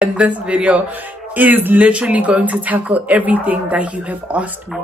and this video is literally going to tackle everything that you have asked me.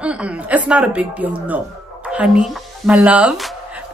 Mm -mm, it's not a big deal no. Honey my love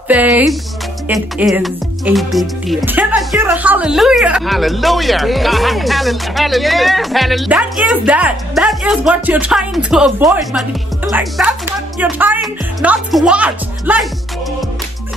babe it is a big deal. Can i get a hallelujah? Hallelujah. Yeah. hallelujah. Yeah. hallelujah that is that. That is what you're trying to avoid money like that's what you're trying not to watch. Like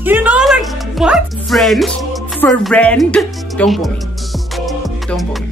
you know like what? Friend friend. Don't bore me don't me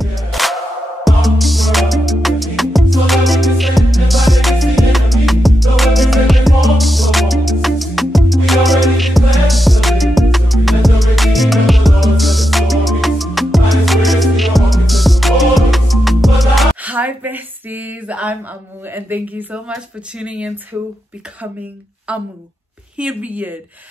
Hi besties, I'm Amu and thank you so much for tuning in to Becoming Amu, period.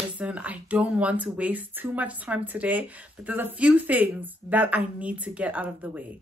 Listen, I don't want to waste too much time today, but there's a few things that I need to get out of the way.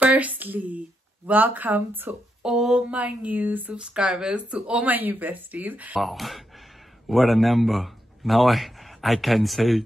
Firstly, welcome to all my new subscribers, to all my new besties. Wow, what a number. Now I, I can say,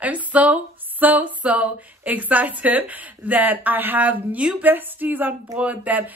I'm so so, so excited that I have new besties on board that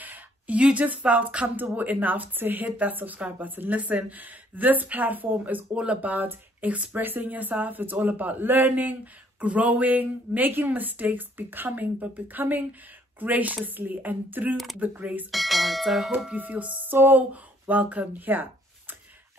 you just felt comfortable enough to hit that subscribe button. Listen, this platform is all about expressing yourself. It's all about learning, growing, making mistakes, becoming, but becoming graciously and through the grace of God. So I hope you feel so welcomed here.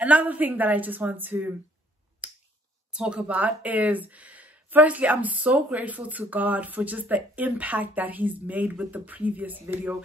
Another thing that I just want to talk about is Firstly, I'm so grateful to God for just the impact that he's made with the previous video.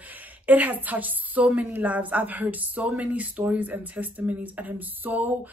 It has touched so many lives. I've heard so many stories and testimonies and I'm so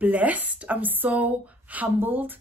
blessed. I'm so humbled.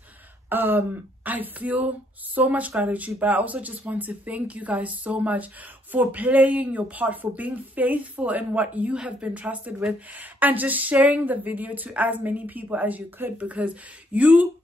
Um, I feel so much gratitude, but I also just want to thank you guys so much for playing your part, for being faithful in what you have been trusted with and just sharing the video to as many people as you could because you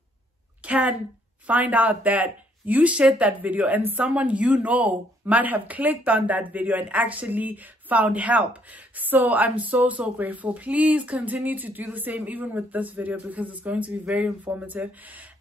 can find out that you shared that video and someone you know might have clicked on that video and actually found help. So I'm so, so grateful. Please continue to do the same even with this video because it's going to be very informative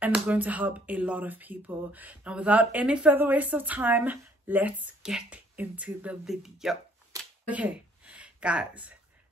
and it's going to help a lot of people. Now, without any further waste of time, let's get into the video. Okay, guys.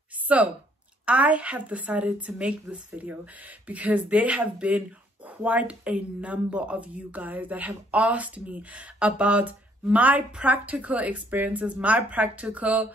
So I have decided to make this video because they have been quite a number of you guys that have asked me about my practical experiences, my practical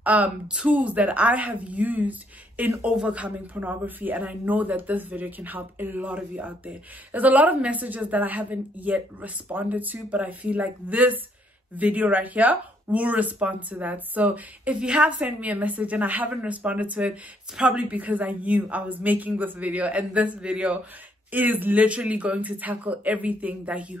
um, tools that I have used in overcoming pornography. And I know that this video can help a lot of you out there. There's a lot of messages that I haven't yet responded to, but I feel like this video right here will respond to that. So if you have sent me a message and I haven't responded to it, it's probably because I knew I was making this video and this video is literally going to tackle everything that you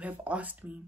have asked me.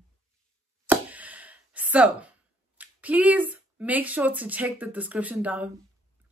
So please make sure to check the description down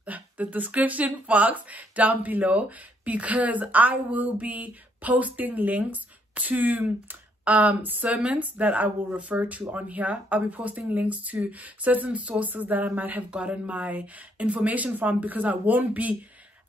the description box down below because I will be posting links to um sermons that I will refer to on here. I'll be posting links to certain sources that I might have gotten my information from because I won't be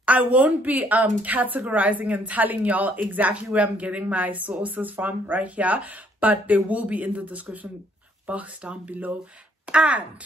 I won't be um categorizing and telling y'all exactly where I'm getting my sources from right here, but they will be in the description box down below. And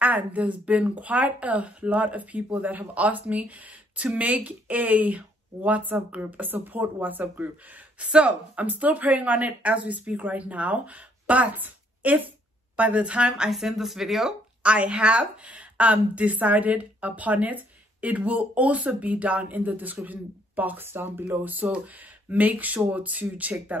and there's been quite a lot of people that have asked me to make a WhatsApp group, a support WhatsApp group. So I'm still praying on it as we speak right now. But if by the time I send this video, I have um decided upon it, it will also be down in the description box down below. So make sure to check that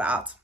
out.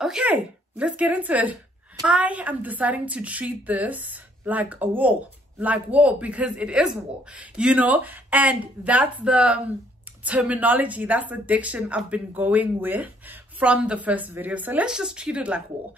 Okay let's get into it. I am deciding to treat this like a war like war because it is war you know? And that's the um, terminology that's the diction i've been going with from the first video. So let's just treat it like war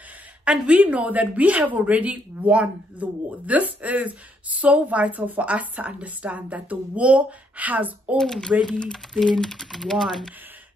and we know that we have already won the war. This is so vital for us to understand that the war has already been won.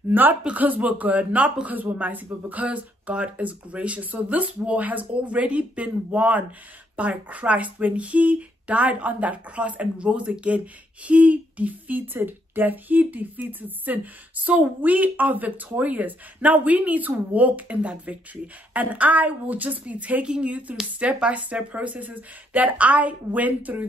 Not because we're good, not because we're mighty, but because God is gracious. So this war has already been won by Christ when he died on that cross and rose again, he defeated death. He defeated sin. So we are victorious. Now we need to walk in that victory. And I will just be taking you through step-by-step -step processes that I went through,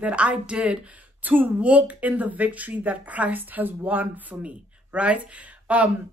that I did to walk in the victory that Christ has won for me, right? Um,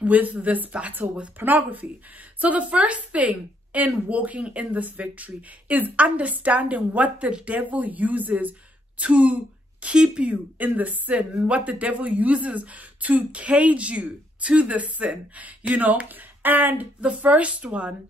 with this battle with pornography. So the first thing in walking in this victory is understanding what the devil uses to keep you in the sin and what the devil uses to cage you to the sin, you know. And the first one,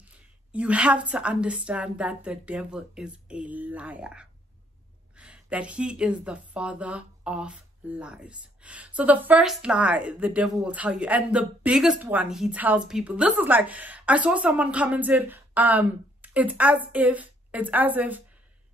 you have to understand that the devil is a liar, that he is the father of lies. So the first lie the devil will tell you, and the biggest one he tells people, this is like, I saw someone commented, um, it's as if, it's as if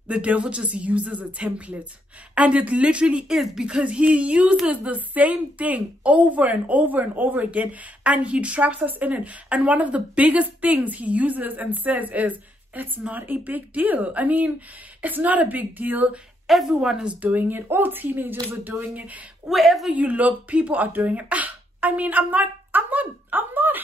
the devil just uses a template. And it literally is because he uses the same thing over and over and over again and he traps us in it. And one of the biggest things he uses and says is, it's not a big deal. I mean, it's not a big deal. Everyone is doing it. All teenagers are doing it. Wherever you look, people are doing it. Ah, I mean, I'm not, I'm not, I'm not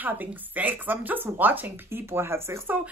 having sex. I'm just watching people have sex. So,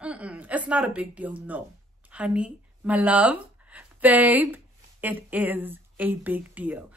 mm -mm, it's not a big deal. No honey, my love, babe, it is a big deal.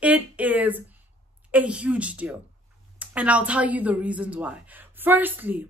It is a huge deal. And I'll tell you the reasons why. Firstly,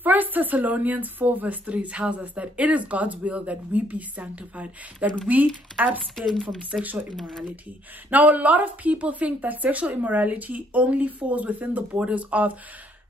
First Thessalonians 4 verse 3 tells us that it is God's will that we be sanctified, that we abstain from sexual immorality. Now, a lot of people think that sexual immorality only falls within the borders of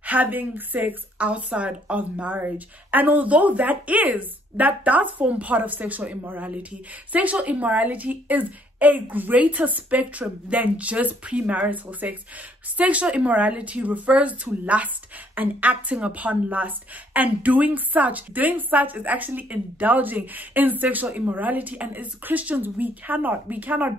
having sex outside of marriage. And although that is, that does form part of sexual immorality, sexual immorality is a greater spectrum than just premarital sex. Sexual immorality refers to lust and acting upon lust and doing such. Doing such is actually indulging in sexual immorality and as Christians we cannot, we cannot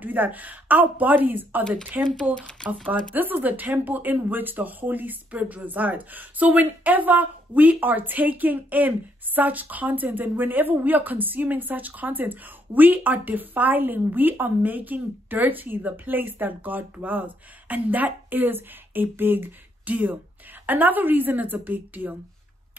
do that. Our bodies are the temple of God. This is the temple in which the Holy Spirit resides. So whenever we are taking in such content and whenever we are consuming such content, we are defiling, we are making dirty the place that God dwells. And that is a big deal. Another reason it's a big deal,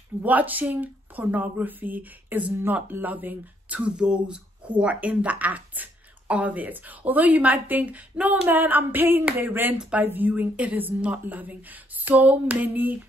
watching pornography is not loving to those who are in the act of it. Although you might think, no man, I'm paying their rent by viewing, it is not loving. So many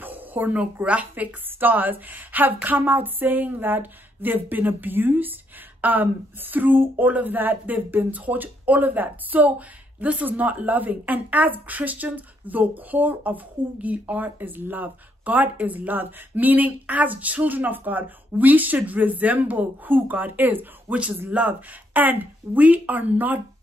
pornographic stars have come out saying that they've been abused um, through all of that. They've been tortured, all of that. So this is not loving. And as Christians, the core of who we are is love. God is love, meaning as children of God, we should resemble who God is, which is love. And we are not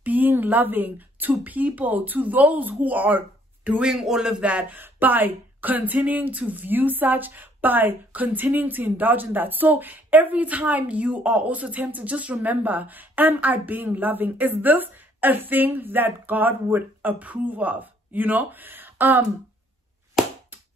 being loving to people, to those who are doing all of that by continuing to view such by continuing to indulge in that. So every time you are also tempted, just remember, am I being loving? Is this a thing that God would approve of? You know? Um,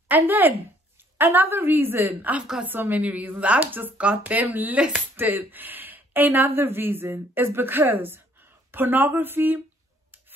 and then another reason, I've got so many reasons. I've just got them listed. Another reason is because pornography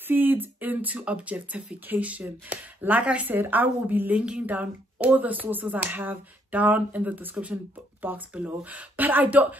feeds into objectification. Like I said, I will be linking down all the sources I have down in the description box below. But I don't,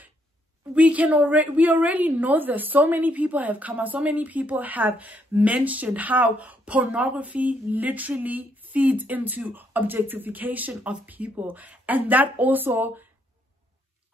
we can already, we already know this. So many people have come out, so many people have mentioned how pornography literally feeds into objectification of people. And that also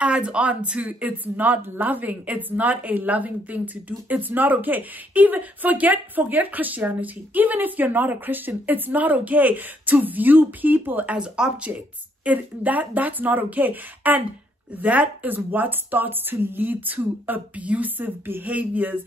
adds on to it's not loving. It's not a loving thing to do. It's not okay. Even forget forget christianity. Even if you're not a christian it's not okay to view people as objects. It that that's not okay. And that is what starts to lead to abusive behaviors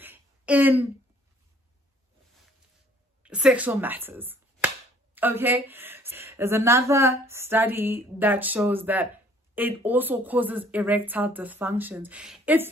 in sexual matters. Okay? There's another study that shows that it also causes erectile dysfunctions. It's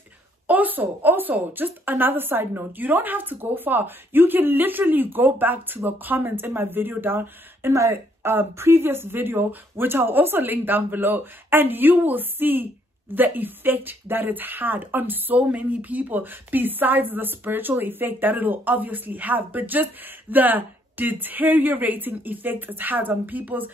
also, also, just another side note, you don't have to go far. You can literally go back to the comments in my video down, in my uh, previous video, which I'll also link down below, and you will see the effect that it's had on so many people besides the spiritual effect that it'll obviously have but just the deteriorating effect it has on people's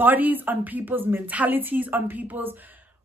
bodies on people's mentalities on people's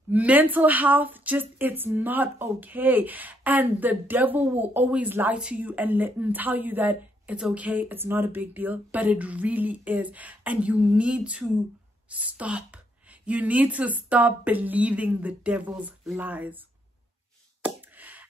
mental health just it's not okay. And the devil will always lie to you and, let, and tell you that it's okay it's not a big deal but it really is. And you need to stop. You need to stop believing the devil's lies.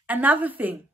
Another thing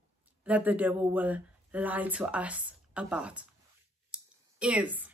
that the devil will lie to us about is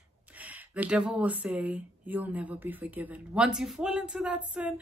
the devil will say, you'll never be forgiven. Once you fall into that sin,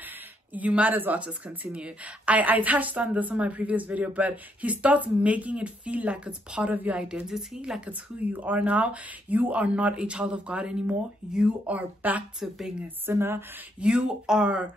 you might as well just continue. I, I touched on this in my previous video, but he starts making it feel like it's part of your identity, like it's who you are now. You are not a child of God anymore. You are back to being a sinner. You are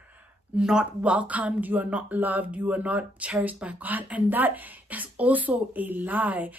not welcomed. You are not loved. You are not cherished by God. And that is also a lie.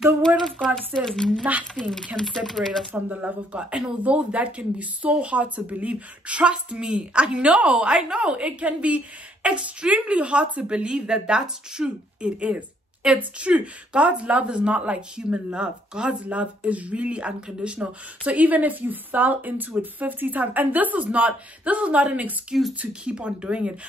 The word of God says nothing can separate us from the love of God. And although that can be so hard to believe, trust me, I know, I know it can be extremely hard to believe that that's true. It is. It's true. God's love is not like human love. God's love is really unconditional. So even if you fell into it 50 times, and this is not, this is not an excuse to keep on doing it,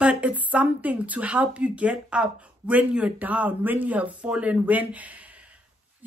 but it's something to help you get up when you're down, when you have fallen, when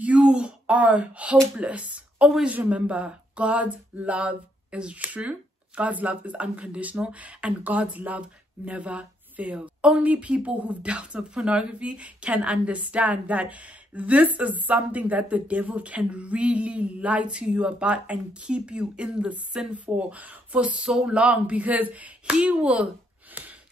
you are hopeless, always remember God's love is true, God's love is unconditional, and God's love never fails. Only people who've dealt with pornography can understand that this is something that the devil can really lie to you about and keep you in the sin for for so long because he will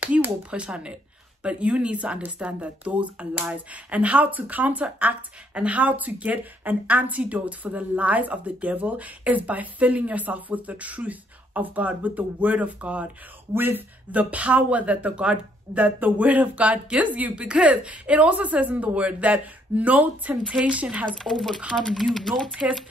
he will push on it but you need to understand that those are lies and how to counteract and how to get an antidote for the lies of the devil is by filling yourself with the truth of God, with the word of God, with the power that the God that the word of God gives you. Because it also says in the word that no temptation has overcome you, no test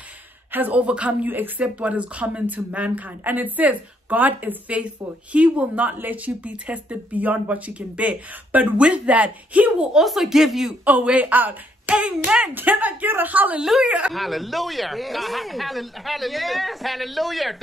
has overcome you except what is common to mankind. And it says, God is faithful. He will not let you be tested beyond what you can bear. But with that, he will also give you a way out. Amen. Can I get a hallelujah? Hallelujah. Yeah. hallelujah. Yes. Hallelujah.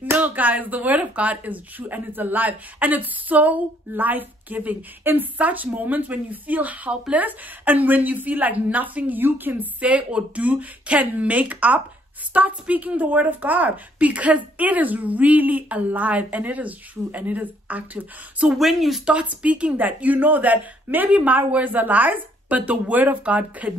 no, guys, the word of God is true and it's alive and it's so life giving. In such moments when you feel helpless and when you feel like nothing you can say or do can make up Start speaking the word of God because it is really alive and it is true and it is active. So when you start speaking that, you know that maybe my words are lies, but the word of God could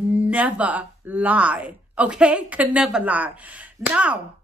never lie. Okay? Could never lie. Now,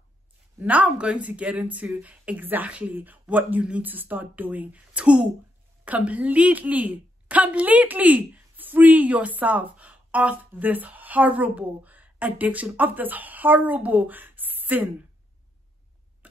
now I'm going to get into exactly what you need to start doing to completely, completely free yourself of this horrible addiction, of this horrible sin.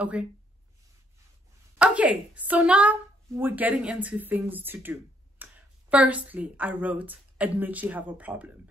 Okay? Okay, so now we're getting into things to do. Firstly, I wrote, admit you have a problem.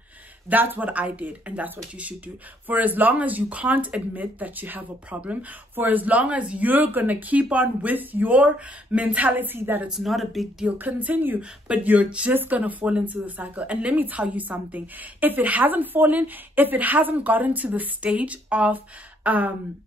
That's what I did, and that's what you should do. For as long as you can't admit that you have a problem, for as long as you're gonna keep on with your mentality that it's not a big deal, continue, but you're just gonna fall into the cycle. And let me tell you something if it hasn't fallen, if it hasn't gotten to the stage of, um,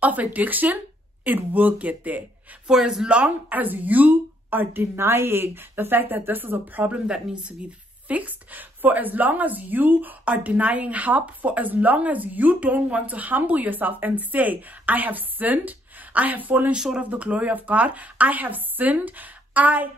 of addiction, it will get there. For as long as you are denying the fact that this is a problem that needs to be fixed for as long as you are denying help for as long as you don't want to humble yourself and say i have sinned. I have fallen short of the glory of god. I have sinned. I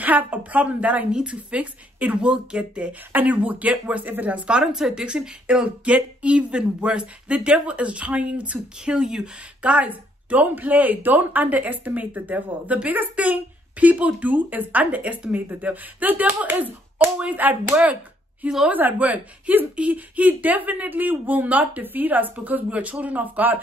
have a problem that i need to fix. It will get there. And it will get worse. If it has gotten to addiction it'll get even worse. The devil is trying to kill you. Guys don't play. Don't underestimate the devil. The biggest thing people do is underestimate the devil. The devil is always at work. He's always at work. He's he he definitely will not defeat us because we are children of God.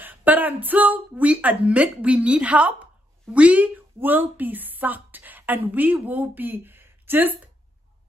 But until we admit we need help, we will be sucked and we will be just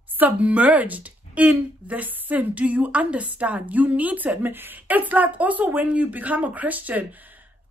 submerged in the sin. Do you understand? You need to admit. It's like also when you become a Christian,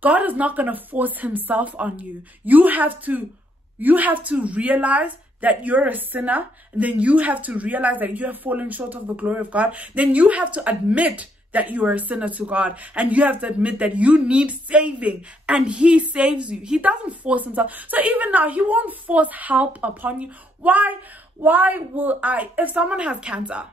God is not going to force himself on you. You have to you have to realize that you're a sinner, then you have to realize that you have fallen short of the glory of God, then you have to admit that you are a sinner to God and you have to admit that you need saving and he saves you. He doesn't force himself. So even now, he won't force help upon you. Why? Why will I, if someone has cancer,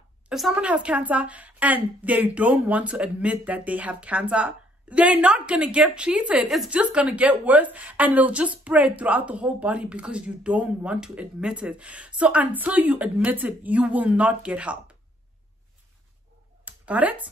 if someone has cancer and they don't want to admit that they have cancer, they're not going to get treated. It's just going to get worse and it'll just spread throughout the whole body because you don't want to admit it. So until you admit it, you will not get help. Got it?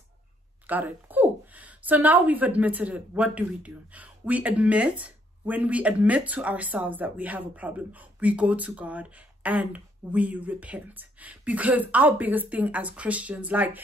Got it. Cool. So now we've admitted it. What do we do? We admit, when we admit to ourselves that we have a problem, we go to God and we repent. Because our biggest thing as Christians, like,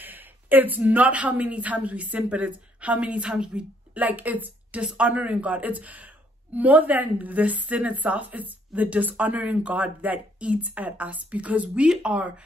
it's not how many times we sin, but it's how many times we like it's dishonoring God. It's more than the sin itself, it's the dishonoring God that eats at us because we are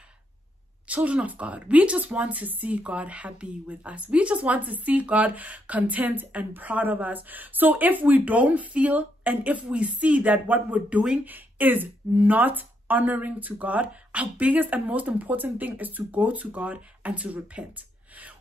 children of God. We just want to see God happy with us. We just want to see God content and proud of us. So if we don't feel and if we see that what we're doing is not honoring to God, our biggest and most important thing is to go to God and to repent.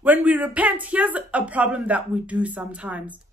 When we repent, here's a problem that we do sometimes.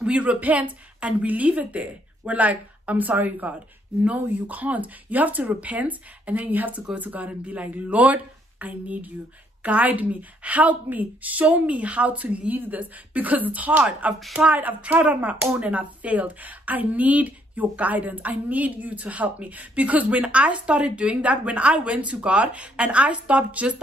We repent and we leave it there. We're like, I'm sorry, God. No, you can't. You have to repent and then you have to go to God and be like, Lord, I need you. Guide me, help me, show me how to leave this because it's hard. I've tried, I've tried on my own and I've failed. I need your guidance. I need you to help me. Because when I started doing that, when I went to God and I stopped just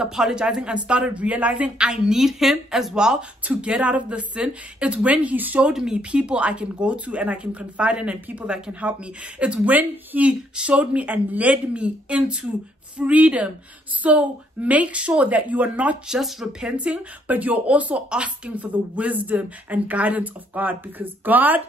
apologizing and started realizing I need him as well to get out of the sin, it's when he showed me people I can go to and I can confide in and people that can help me. It's when he showed me and led me into freedom. So make sure that you are not just repenting, but you're also asking for the wisdom and guidance of God because God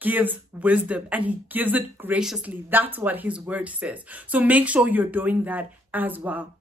gives wisdom and he gives it graciously. That's what his word says. So make sure you're doing that as well.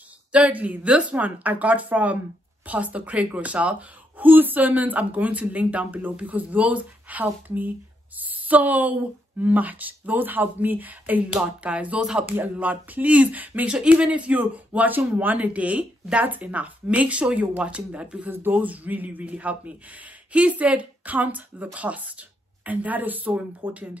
Thirdly, this one I got from Pastor Craig Groeschel, whose sermons I'm going to link down below because those helped me so much those helped me a lot guys those helped me a lot please make sure even if you're watching one a day that's enough make sure you're watching that because those really really helped me he said count the cost and that is so important.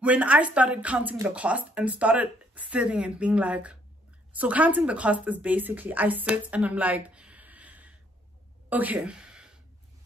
When I started counting the cost and started sitting and being like, so counting the cost is basically I sit and I'm like, okay,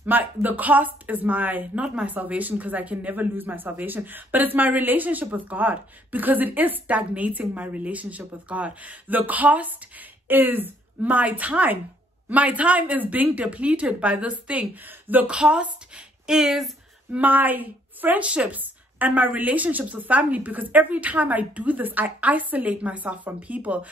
my the cost is my not my salvation because I can never lose my salvation, but it's my relationship with God because it is stagnating my relationship with God. The cost is my time. My time is being depleted by this thing. The cost is my friendships and my relationships with family because every time I do this, I isolate myself from people,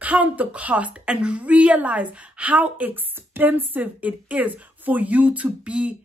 count the cost and realize how expensive it is for you to be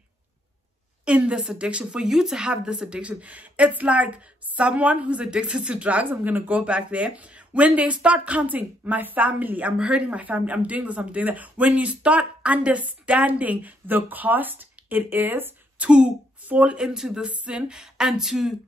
in this addiction, for you to have this addiction. It's like someone who's addicted to drugs. I'm to go back there. When they start counting my family, I'm hurting my family, I'm doing this, I'm doing that. When you start understanding the cost it is to fall into the sin and to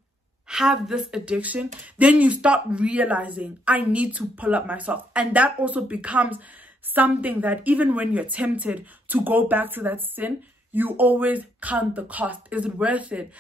have this addiction, then you start realizing I need to pull up myself. And that also becomes something that even when you're tempted to go back to that sin, you always count the cost. Is it worth it?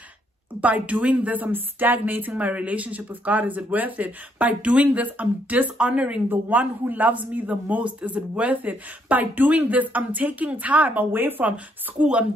By doing this, I'm stagnating my relationship with God. Is it worth it? By doing this, I'm dishonoring the one who loves me the most. Is it worth it? By doing this, I'm taking time away from school. I'm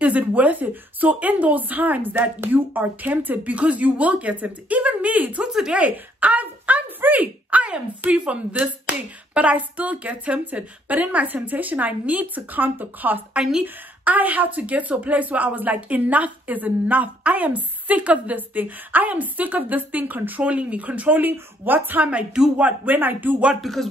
is it worth it? So in those times that you are tempted, because you will get tempted, even me till today, I've, I'm free. I am free from this thing, but I still get tempted. But in my temptation, I need to count the cost. I need, I had to get to a place where I was like, enough is enough. I am sick of this thing. I am sick of this thing controlling me, controlling what time I do what, when I do what, because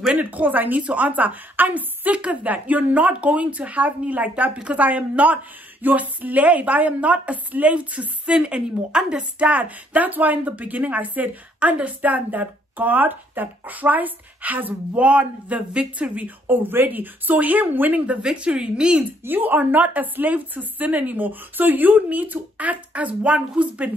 when it calls, I need to answer. I'm sick of that. You're not going to have me like that because I am not your slave. I am not a slave to sin anymore. Understand. That's why in the beginning I said, understand that God that Christ has won the victory already. So him winning the victory means you are not a slave to sin anymore. So you need to act as one who's been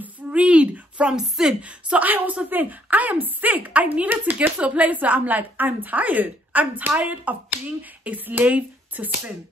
freed from sin. So I also think I am sick. I needed to get to a place where I'm like, I'm tired. I'm tired of being a slave to sin.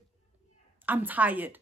I'm tired.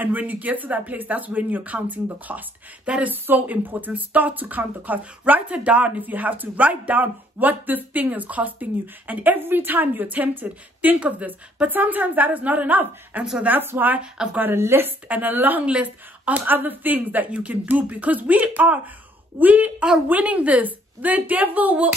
And when you get to that place, that's when you're counting the cost. That is so important. Start to count the cost. Write it down if you have to. Write down what this thing is costing you. And every time you're tempted, think of this. But sometimes that is not enough. And so that's why I've got a list and a long list of other things that you can do because we are, we are winning this. The devil will...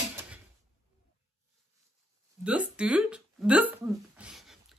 This dude, this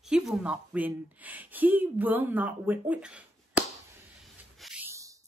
he will not win. He will not win.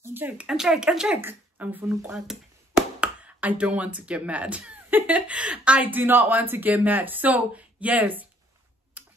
And check, and check. I'm gonna I don't want to get mad. I do not want to get mad. So, yes,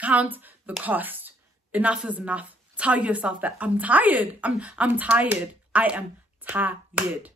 count the cost. Enough is enough. Tell yourself that I'm tired. I'm I'm tired. I am tired.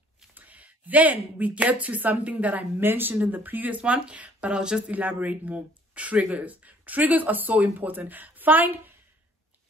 Then we get to something that I mentioned in the previous one, but I'll just elaborate more triggers. Triggers are so important. Find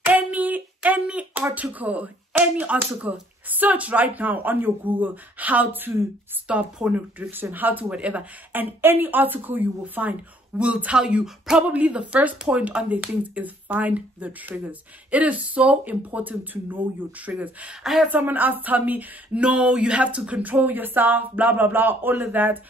any, any article, any article. Search right now on your Google how to stop porn addiction, how to whatever. And any article you will find will tell you probably the first point on the things is find the triggers. It is so important to know your triggers. I had someone else tell me, no, you have to control yourself, blah, blah, blah, all of that.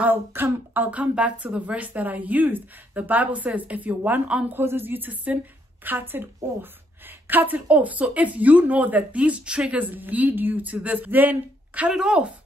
I'll come I'll come back to the verse that I used. The Bible says if your one arm causes you to sin, cut it off. Cut it off. So if you know that these triggers lead you to this, then cut it off.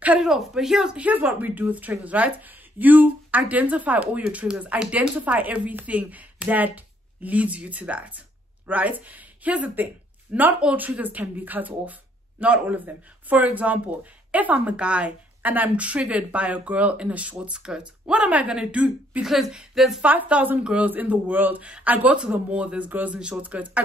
Cut it off. But here's here's what we do with triggers, right? You identify all your triggers, identify everything that leads you to that, right? Here's the thing. Not all triggers can be cut off. Not all of them. For example, if I'm a guy and I'm triggered by a girl in a short skirt. What am I going to do? Because there's 5,000 girls in the world. I go to the mall, there's girls in short skirts. I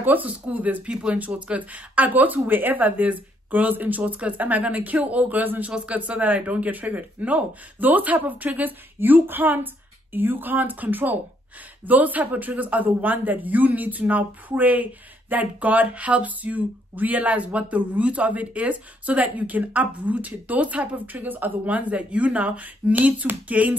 go to school, there's people in short skirts. I go to wherever there's girls in short skirts. Am I going to kill all girls in short skirts so that I don't get triggered? No. Those type of triggers, you can't, you can't control. Those type of triggers are the one that you need to now pray that God helps you realize what the root of it is so that you can uproot it. Those type of triggers are the ones that you now need to gain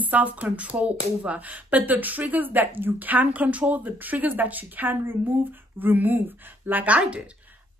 self-control over. But the triggers that you can control, the triggers that you can remove, remove. Like I did.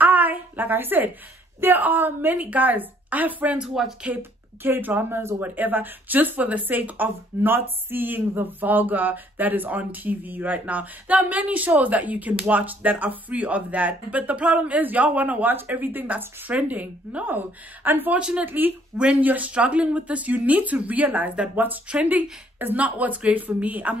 I, like I said, there are many guys, I have friends who watch K K-dramas or whatever just for the sake of not seeing the vulgar that is on TV right now. There are many shows that you can watch that are free of that. But the problem is y'all want to watch everything that's trending. No. Unfortunately, when you're struggling with this, you need to realize that what's trending is not what's great for me. I'm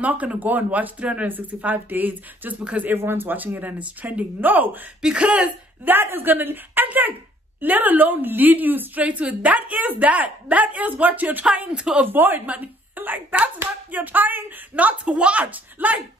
not going to go and watch 365 days just because everyone's watching it and it's trending. No, because that is going to... And like, let alone lead you straight to it. That is that. That is what you're trying to avoid, man. like, that's what you're trying not to watch. Like,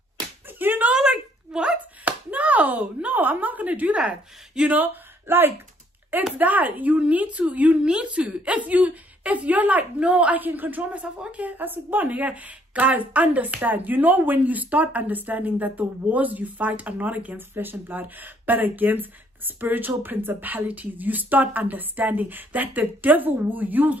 you know, like, what? No, no, I'm not going to do that. You know, like, it's that. You need to, you need to. If you, if you're like, no, I can control myself, okay, that's one again. Guys, understand. You know, when you start understanding that the wars you fight are not against flesh and blood, but against spiritual principalities, you start understanding that the devil will use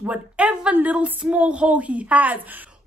whatever little small hole he has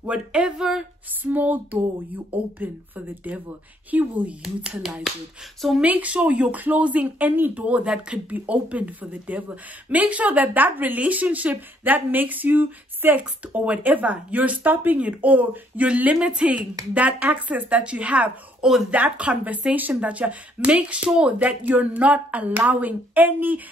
Whatever small door you open for the devil, he will utilize it. So make sure you're closing any door that could be opened for the devil. Make sure that that relationship that makes you sexed or whatever, you're stopping it or you're limiting that access that you have or that conversation that you. Make sure that you're not allowing any,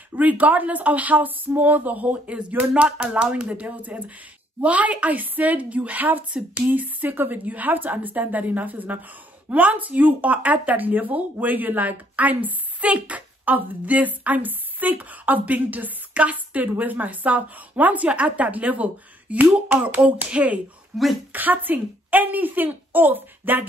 regardless of how small the hole is, you're not allowing the devil to enter why I said you have to be sick of it. You have to understand that enough is enough. Once you are at that level where you're like, I'm sick of this. I'm sick of being disgusted with myself. Once you're at that level, you are okay with cutting anything off that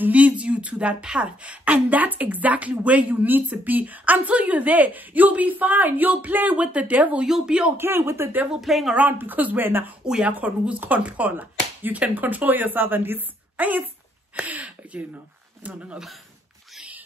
leads you to that path. And that's exactly where you need to be. Until you're there, you'll be fine. You'll play with the devil. You'll be okay with the devil playing around because we're now, we are who's controller. you can control yourself and this. Okay, no. No, no, no.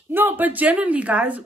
No, but generally, guys,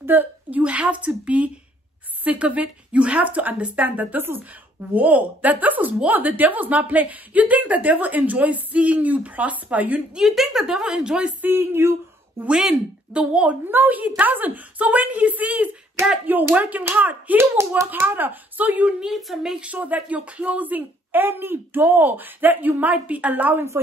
the you have to be sick of it. You have to understand that this is war. That this is war. The devil's not playing. You think the devil enjoys seeing you prosper. You, you think the devil enjoys seeing you win the war. No, he doesn't. So when he sees that you're working hard, he will work harder. So you need to make sure that you're closing any door that you might be allowing for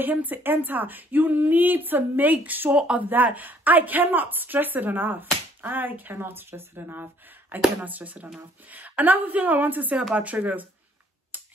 him to enter. You need to make sure of that. I cannot stress it enough. I cannot stress it enough. I cannot stress it enough. Another thing I want to say about triggers.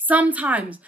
Sometimes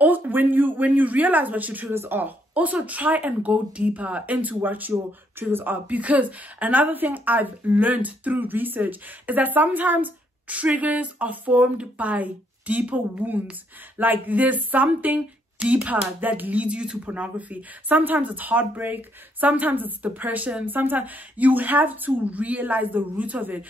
when you when you realize what your triggers are, also try and go deeper into what your triggers are because another thing I've learned through research is that sometimes triggers are formed by deeper wounds. Like there's something deeper that leads you to pornography. Sometimes it's heartbreak, sometimes it's depression, sometimes you have to realize the root of it.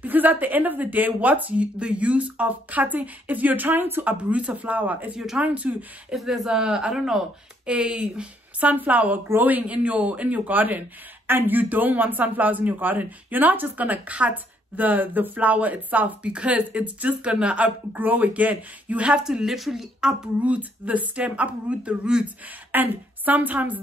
Because at the end of the day, what's the use of cutting? If you're trying to uproot a flower, if you're trying to, if there's a, I don't know, a sunflower growing in your in your garden and you don't want sunflowers in your garden, you're not just gonna cut the the flower itself because it's just gonna up grow again. You have to literally uproot the stem uproot the roots. And sometimes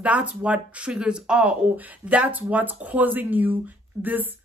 that's what triggers are or that's what's causing you this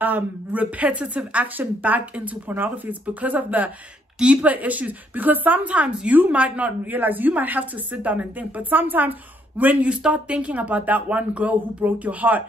um repetitive action back into pornography. It's because of the deeper issues. Because sometimes you might not realize you might have to sit down and think but sometimes when you start thinking about that one girl who broke your heart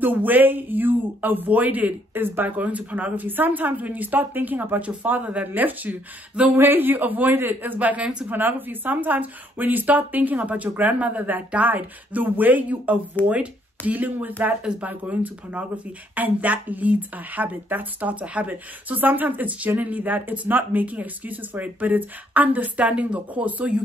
the way you avoid it is by going to pornography. Sometimes when you start thinking about your father that left you, the way you avoid it is by going to pornography. Sometimes when you start thinking about your grandmother that died, the way you avoid dealing with that is by going to pornography and that leads a habit that starts a habit. So sometimes it's generally that it's not making excuses for it but it's understanding the cause so you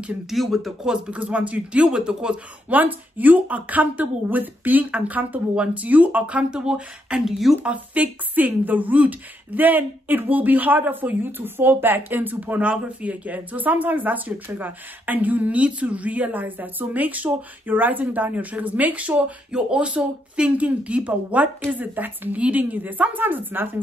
can deal with the cause because once you deal with the cause once you are comfortable with being uncomfortable once you are comfortable and you are fixing the root then it will be harder for you to fall back into pornography again. So sometimes that's your trigger and you need to realize that. So make sure you're writing down your triggers. Make sure you're also also thinking deeper. What is it that's leading you there? Sometimes it's nothing.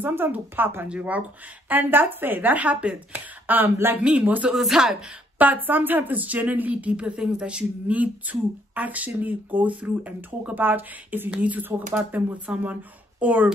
Sometimes it's papa and you walk, and that's fair. That happens. Um, like me most of the time. But sometimes it's generally deeper things that you need to actually go through and talk about if you need to talk about them with someone or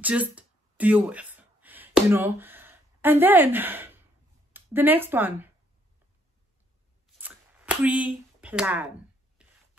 just deal with, you know. And then the next one, pre-plan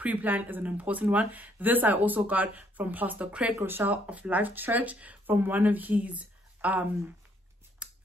pre-plan is an important one. This i also got from pastor Craig Groeschel of life church from one of his um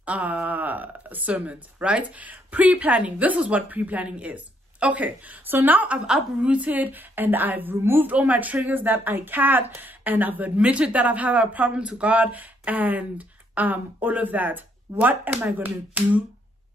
uh sermons right? Pre-planning. This is what pre-planning is. Okay so now i've uprooted and i've removed all my triggers that i can and i've admitted that i've had a problem to god and um all of that. What am i gonna do?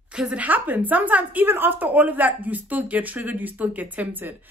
Because it happens. Sometimes even after all of that you still get triggered you still get tempted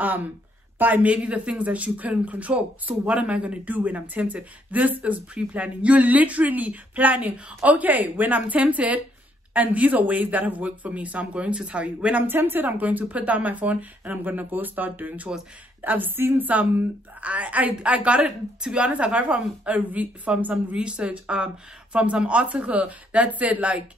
um, by maybe the things that you couldn't control. So what am I going to do when I'm tempted? This is pre-planning. You're literally planning. Okay, when I'm tempted, and these are ways that have worked for me. So I'm going to tell you. When I'm tempted, I'm going to put down my phone and I'm going to go start doing chores. I've seen some, I, I, I got it, to be honest, I got it from a re, from some research, um, from some article that said like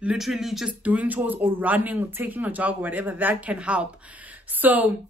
literally just doing chores or running or taking a jog or whatever, that can help. So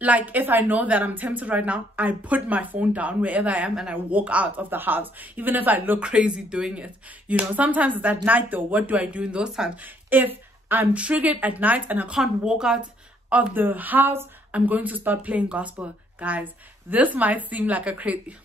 like if I know that I'm tempted right now, I put my phone down wherever I am and I walk out of the house, even if I look crazy doing it. You know, sometimes it's at night though. What do I do in those times? If I'm triggered at night and I can't walk out of the house, I'm going to start playing gospel. Guys, this might seem like a crazy,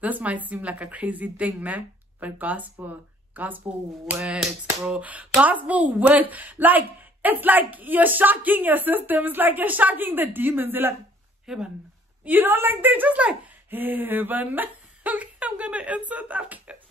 this might seem like a crazy thing, man. But gospel, gospel works, bro. Gospel works. Like, it's like you're shocking your system. It's like you're shocking the demons. They're like, heaven. You know, like they're just like, heaven. okay, I'm gonna insert that clip.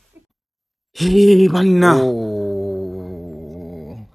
Heaven. Oh.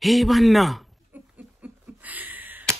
Heaven.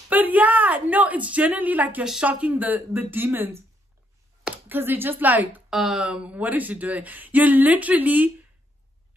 but yeah, no, it's generally like you're shocking the, the demons. Because they're just like, um, what is she doing? You're literally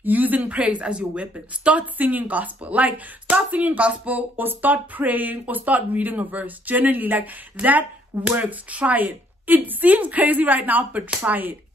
using praise as your weapon. Start singing gospel. Like, start singing gospel or start praying or start reading a verse. Generally, like, that works. Try it. It seems crazy right now, but try it.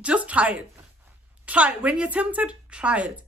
Just try it. Try it. When you're tempted, try it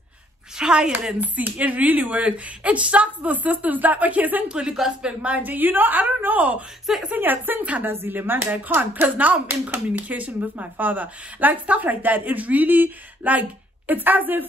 try it and see it really works it shocks the systems like okay sengicela gospel manje you know i don't know sengithandazile manje i can't because now i'm in communication with my father like stuff like that it really like it's as if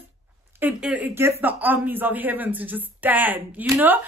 it, it, it gets the armies of heaven to just stand you know?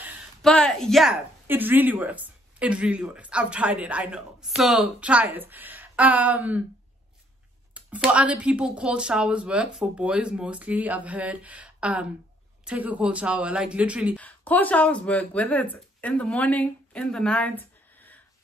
But yeah it really works. It really works. I've tried it i know. So try it. Um for other people cold showers work. For boys mostly. I've heard um take a cold shower. Like literally cold showers work whether it's in the morning in the night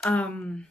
um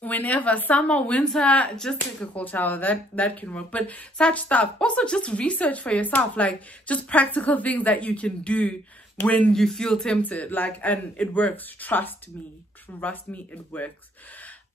whenever summer winter just take a cold shower that that can work. But such stuff also just research for yourself like just practical things that you can do when you feel tempted like and it works. Trust me. Trust me it works.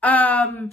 Um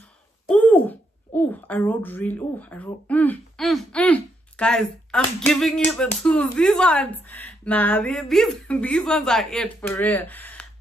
oh oh i wrote really oh i wrote mm, mm, mm. Guys i'm giving you the tools. These ones nah these these, these ones are it for real.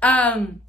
Um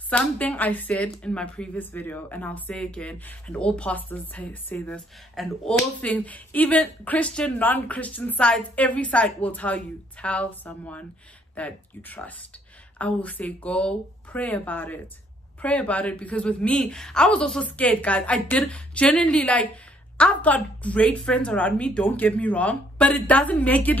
something i said in my previous video and i'll say again and all pastors say, this and all things even christian non-christian sides every side will tell you tell someone that you trust. I will say go pray about it. Pray about it because with me i was also scared guys. I did genuinely like I've got great friends around me, don't get me wrong, but it doesn't make it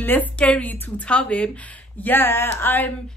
less scary to tell them, yeah, I'm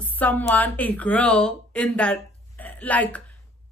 someone, a girl in that, like,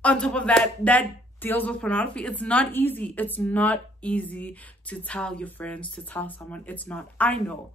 on top of that, that deals with pornography. It's not easy. It's not easy to tell your friends, to tell someone. It's not. I know.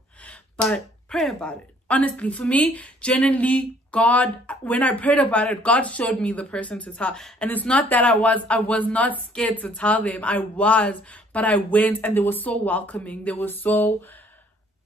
But pray about it honestly for me genuinely god when i prayed about it god showed me the person to tell and it's not that i was i was not scared to tell them i was but i went and they were so welcoming they were so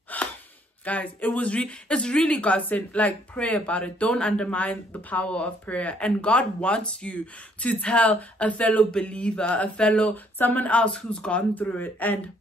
guys it was really it's really god sent like pray about it. Don't undermine the power of prayer. And god wants you to tell a fellow believer a fellow someone else who's gone through it. And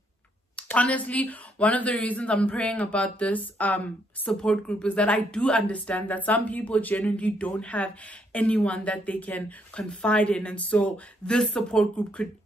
honestly one of the reasons i'm praying about this um support group is that i do understand that some people genuinely don't have anyone that they can confide in. And so this support group could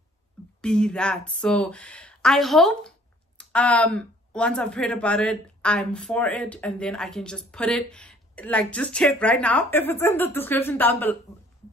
be that. So i hope um once i've prayed about it i'm for it and then i can just put it like just check right now. If it's in the description down below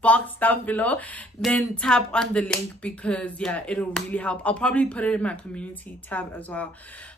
box down below then tap on the link because yeah it'll really help. I'll probably put it in my community tab as well.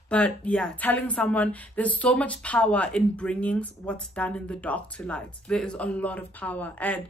But yeah telling someone there's so much power in bringing what's done in the dark to light. There is a lot of power and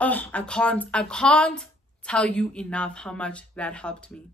oh i can't i can't tell you enough how much that helped me.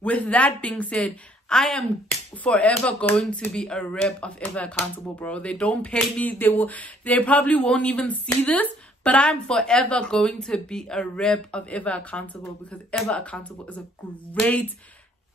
With that being said I am forever going to be a rep of ever accountable bro they don't pay me they will they probably won't even see this but I'm forever going to be a rep of Ever Accountable because Ever Accountable is a great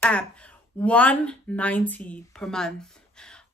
app. 190 per month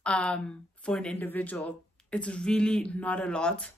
um, for an individual. It's really not a lot.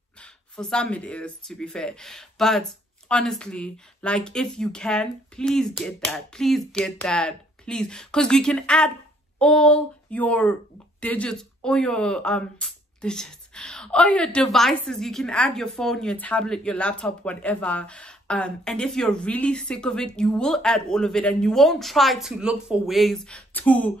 For some it is, to be fair. But honestly, like if you can, please get that. Please get that. Please. Because you can add all your digits, all your um digits. All your devices. You can add your phone your tablet your laptop whatever. Um, and if you're really sick of it you will add all of it and you won't try to look for ways to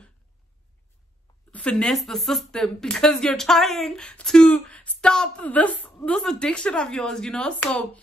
finesse the system because you're trying to stop this this addiction of yours you know? So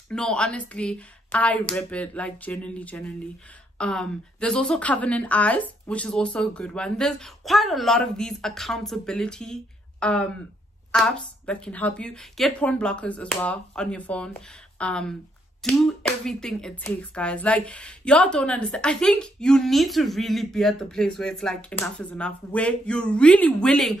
no honestly i rip it like generally generally um there's also covenant eyes which is also a good one. There's quite a lot of these accountability um apps that can help you get porn blockers as well on your phone. Um do everything it takes guys. Like y'all don't understand. I think you need to really be at the place where it's like enough is enough where you're really willing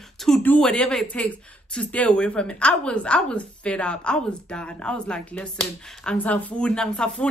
to do whatever it takes to stay away from it. I was i was fed up. I was done. I was like listen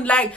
like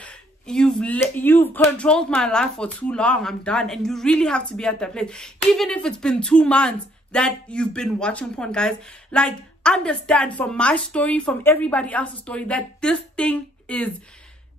you've you've controlled my life for too long i'm done and you really have to be at that place even if it's been two months that you've been watching porn, guys. Like, understand from my story, from everybody else's story, that this thing is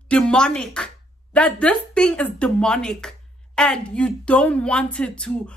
demonic. That this thing is demonic. and you don't want it to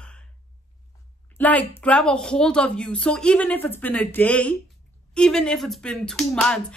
like grab a hold of you. So even if it's been a day, even if it's been two months,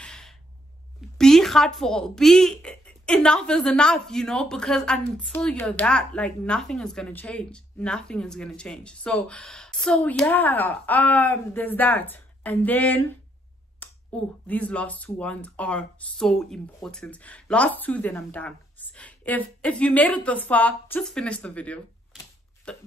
be heartful, be enough is enough, you know, because until you're that, like nothing is gonna change. Nothing is gonna change. So, so yeah, um, there's that. And then, oh, these last two ones are so important. Last two, then I'm done. If if you made it this far, just finish the video.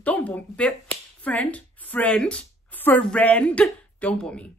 Don't bore bit friend, friend, friend. Don't bore me.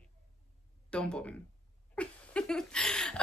Don't bore me.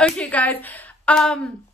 okay, guys. Um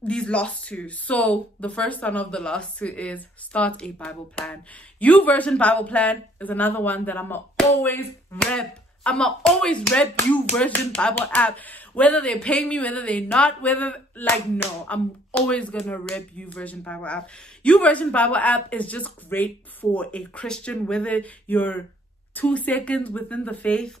these last two. So the first one of the last two is start a Bible plan. YouVersion Bible plan is another one that I'm always rep. I'm always rep YouVersion Bible app. Whether they pay me, whether they not, whether like no, I'm always gonna rep YouVersion Bible app. YouVersion Bible app is just great for a Christian, whether you're two seconds within the faith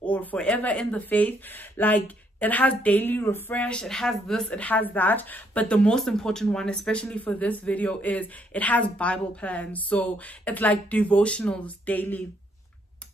or forever in the faith. Like it has daily refresh it has this it has that but the most important one especially for this video is it has bible plans. So it's like devotionals daily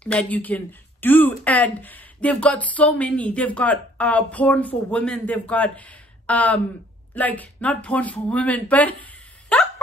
that you can do and they've got so many. They've got uh porn for women. They've got um like not porn for women but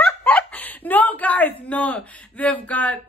no guys no. They've got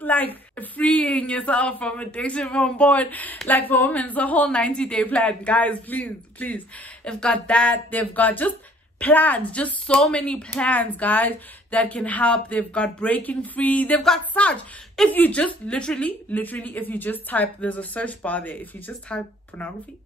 like freeing yourself from addiction from porn. Like for women it's a whole 90 day plan. Guys please please. They've got that. They've got just plans. Just so many plans guys that can help. They've got breaking free. They've got such. If you just literally literally if you just type there's a search bar there. If you just type pornography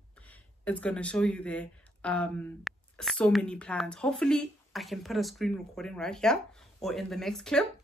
it's gonna show you there um so many plans. Hopefully i can put a screen recording right here or in the next clip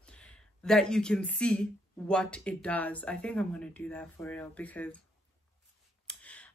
that you can see what it does. I think I'm gonna do that for real because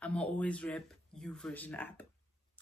I'm always rep YouVersion app.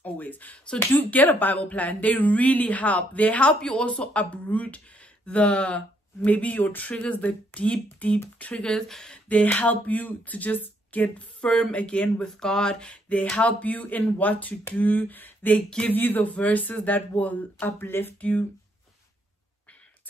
Always. So do get a bible plan. They really help. They help you also uproot the maybe your triggers the deep deep triggers. They help you to just get firm again with god. They help you in what to do. They give you the verses that will uplift you.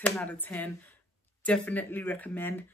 10 out of 10 definitely recommend.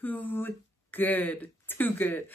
Too good. Too good.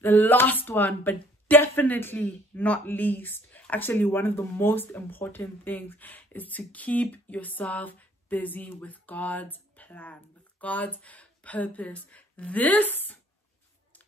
The last one, but definitely not least, actually one of the most important things is to keep yourself busy with God's plan, with God's purpose. This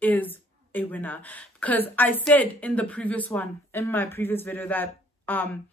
is a winner because I said in the previous one, in my previous video that um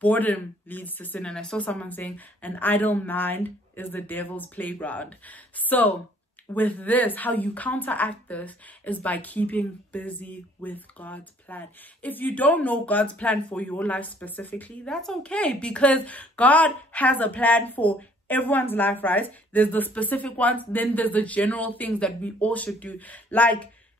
boredom leads to sin and I saw someone saying an idle mind is the devil's playground. So with this, how you counteract this is by keeping busy with God's plan. If you don't know God's plan for your life specifically, that's okay because God has a plan for everyone's life, right? There's the specific ones, then there's the general things that we all should do. Like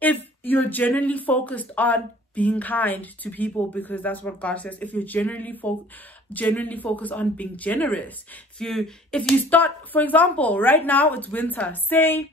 if you're generally focused on being kind to people because that's what God says. If you're generally focused genuinely focus on being generous. If you if you start for example right now it's winter say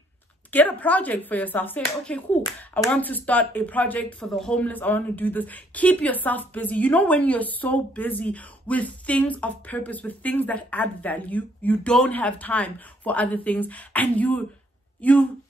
get a project for yourself. Say okay cool. I want to start a project for the homeless. I want to do this. Keep yourself busy. You know when you're so busy with things of purpose with things that add value you don't have time for other things and you you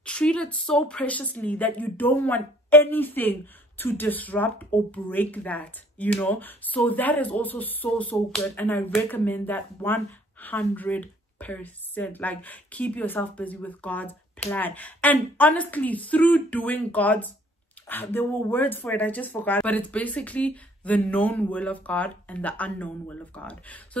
treat it so preciously that you don't want anything to disrupt or break that you know? So that is also so so good. And i recommend that 100 percent. Like keep yourself busy with god's plan. And honestly through doing god's there were words for it i just forgot. But it's basically the known will of god and the unknown will of god. So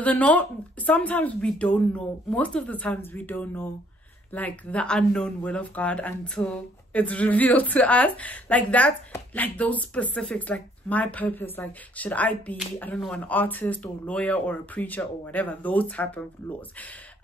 the known sometimes we don't know. Most of the times we don't know like the unknown will of god until it's revealed to us. Like that like those specifics like my purpose like should i be i don't know an artist or lawyer or a preacher or whatever those type of laws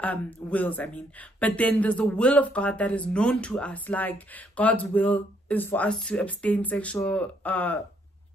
um wills i mean. But then there's the will of god that is known to us like god's will is for us to abstain sexual uh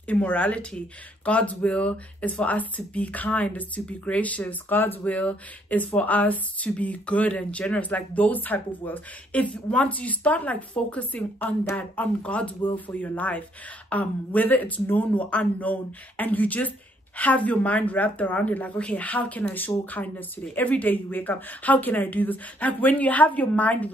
immorality. God's will is for us to be kind, is to be gracious. God's will is for us to be good and generous, like those type of wills. If once you start like focusing on that, on God's will for your life, um, whether it's known or unknown, and you just have your mind wrapped around it like okay how can i show kindness today every day you wake up how can i do this like when you have your mind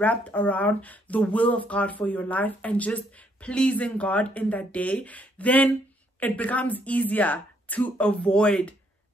wrapped around the will of god for your life and just pleasing god in that day then it becomes easier to avoid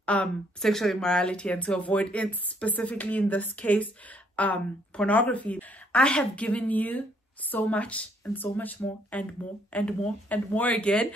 um sexual immorality and to avoid it specifically in this case um pornography i have given you so much and so much more and more and more and more again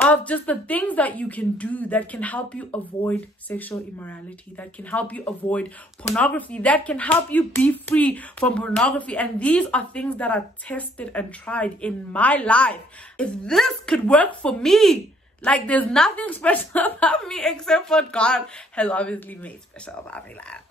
of just the things that you can do that can help you avoid sexual immorality, that can help you avoid pornography, that can help you be free from pornography. And these are things that are tested and tried in my life. If this could work for me, like there's nothing special about me except what God has obviously made special about me.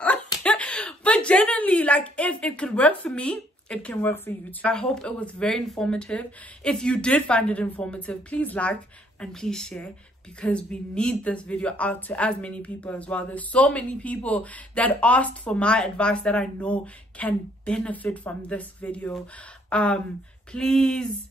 but generally, like if it could work for me, it can work for you too. I hope it was very informative. If you did find it informative, please like and please share because we need this video out to as many people as well. There's so many people that asked for my advice that I know can benefit from this video. Um, please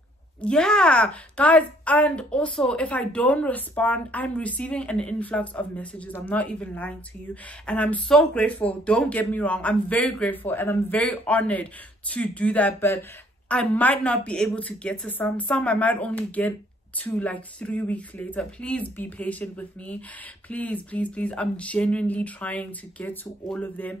yeah guys and also if i don't respond i'm receiving an influx of messages. I'm not even lying to you. And i'm so grateful. Don't get me wrong. I'm very grateful and i'm very honored to do that but i might not be able to get to some. Some i might only get to like three weeks later. Please be patient with me. Please please please. I'm genuinely trying to get to all of them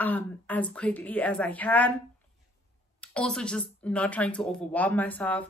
um as quickly as i can also just not trying to overwhelm myself.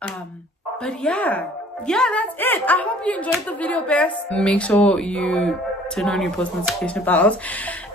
Um but yeah. Yeah that's it. I hope you enjoyed the video best. Make sure you turn on your post notification bells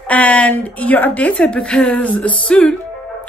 and you're updated because soon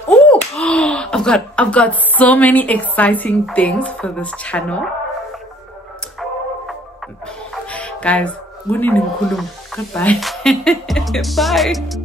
oh i've got i've got so many exciting things for this channel. Guys goodbye. Bye